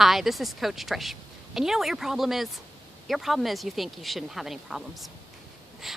Hi, this is Coach Trish. And you know what your problem is? Your problem is you think you shouldn't have any problems.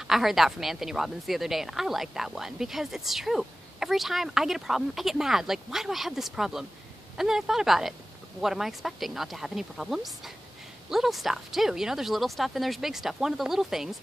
I heard that from Anthony Robbins the other day, and I like that one because it's true. Every time I get a problem, I get mad. Like, why do I have this problem? And then I thought about it. What am I expecting? Not to have any problems? little stuff, too. You know, there's little stuff and there's big stuff. One of the little things,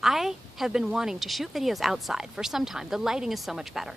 I have been wanting to shoot videos outside for some time. The lighting is so much better.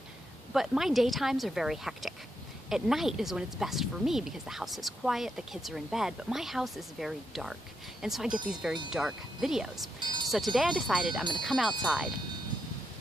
But my daytimes are very hectic. At night is when it's best for me because the house is quiet, the kids are in bed, but my house is very dark. And so I get these very dark videos. So today I decided I'm gonna come outside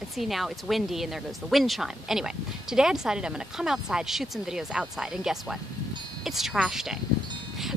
and see now it's windy and there goes the wind chime. Anyway, today I decided I'm gonna come outside, shoot some videos outside, and guess what? It's trash day.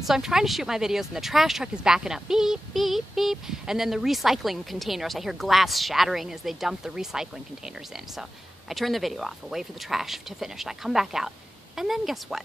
So I'm trying to shoot my videos and the trash truck is backing up, beep, beep, beep. And then the recycling containers, I hear glass shattering as they dump the recycling containers in. So I turn the video off, I wait for the trash to finish, and I come back out. And then guess what?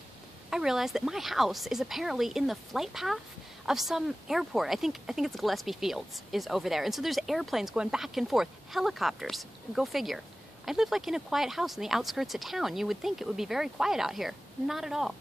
I realized that my house is apparently in the flight path of some airport. I think I think it's Gillespie Fields is over there. And so there's airplanes going back and forth, helicopters. Go figure. I live like in a quiet house in the outskirts of town. You would think it would be very quiet out here. Not at all.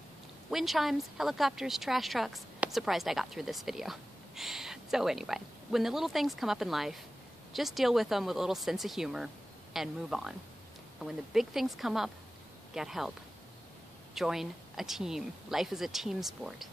Wind chimes, helicopters, trash trucks. Surprised I got through this video. So anyway, when the little things come up in life, just deal with them with a little sense of humor and move on. And when the big things come up, get help join a team. Life is a team sport,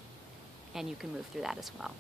and you can move through that as well.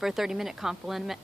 For a 30 minute compliment,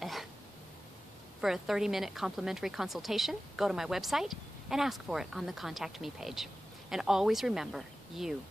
for a 30 minute complimentary consultation, go to my website and ask for it on the Contact Me page. And always remember, you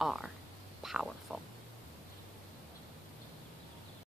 are powerful.